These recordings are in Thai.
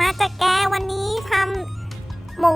มาจากแกวันนี้ทำหมู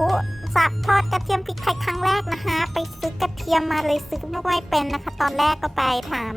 สับทอดกระเทียมพริกไทยครั้งแรกนะคะ ไปซื้อกระเทียมมาเลยซื้อไม่ไหวเป็นนะคะ ตอนแรกก็ไปถาม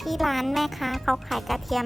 ที่ร้านแม่ค้าเขาขายกระเทียม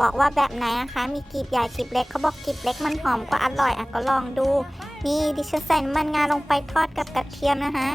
บอกว่าแบบไหนนะคะ มีกลีบใหญ่กลีบเล็กเขาบอกกลีบเล็กมันหอมกว่าอร่อยอะก็ลองดู นี่ดิฉันใส่น้ำมันงาลงไปทอดกับกระเทียมนะคะ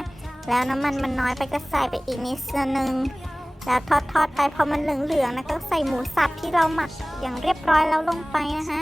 แล้วน้ำมันมันน้อยไปก็ใส่ไปอีกนิดนึงแล้วทอดทอดๆไปพอมันเหลืองๆนะก็ใส่หมูสับที่เราหมักอย่างเรียบร้อยแล้วลงไปนะคะ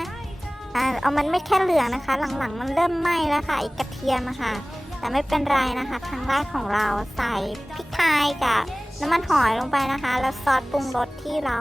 อ่าเอามันไม่แค่เหลืองนะคะ หลังๆ มันเริ่มไหม้แล้วค่ะไอีกกระเทียมอะค่ะ แต่ไม่เป็นไรนะคะครั้งแรกของเราใส่พริกไทยกับน้ำมันหอยลงไปนะคะ แล้วซอสปรุงรสที่เรา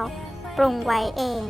ปรุงไว้เอง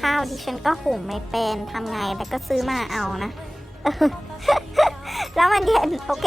ข้าวดิฉันก็หุงไม่เป็นทำไงแต่ก็ซื้อมาเอานะแล้วมันเย็นโอเค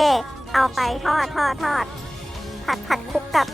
เอาไปทอดทอดทอดผัดผัดคลุกกับ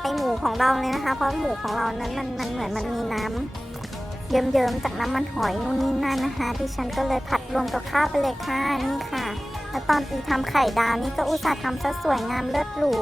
ไอหมูของเราเลยนะคะ เพราะหมูของเรานั้นมันมันเหมือนมันมีน้ำ เยิ้มๆจากน้ำมันหอยนู่นนี่นั่นนะคะ ดิฉันก็เลยผัดรวมกับข้าวไปเลยค่ะนี่ค่ะ แล้วตอนอีทำไข่ดาวนี่ก็อุตส่าห์ทำซะสวยงามเลิศหรู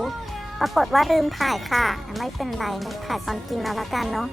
ปรากฏว่าลืมถ่ายค่ะ ไม่เป็นไรนะถ่ายตอนกินเอาละกันเนาะ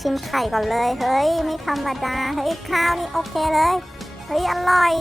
ชิมไข่ก่อนเลยเฮ้ยไม่ธรรมดาเฮ้ยข้าวนี่โอเคเลยเฮ้ยอร่อย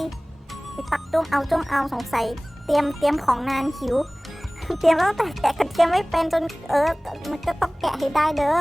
ไปตักจ้วงเอาจ้วงเอาสงสัยเตรียมเตรียมของนานหิวเตรียมตั้งแต่แกะกระเทียมไม่เป็นจนเออมันก็ต้องแกะให้ได้เด้อ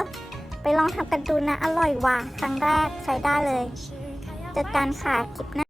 ไปลองทำกันดูนะ อร่อยว่ะ ครั้งแรกใช้ได้เลย เจอกันค่ะคลิปหน้า